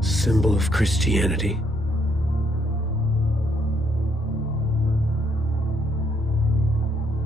symbol of Christianity.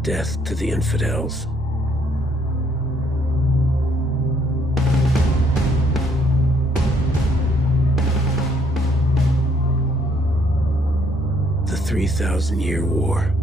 Death to the infidels. The 3,000 year war.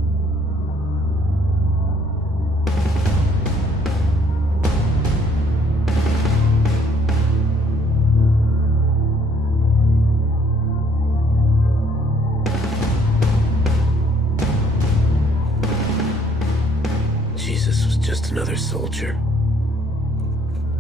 Just another soldier.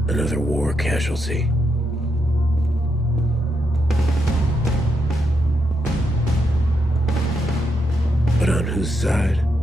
Another war casualty. But on whose side?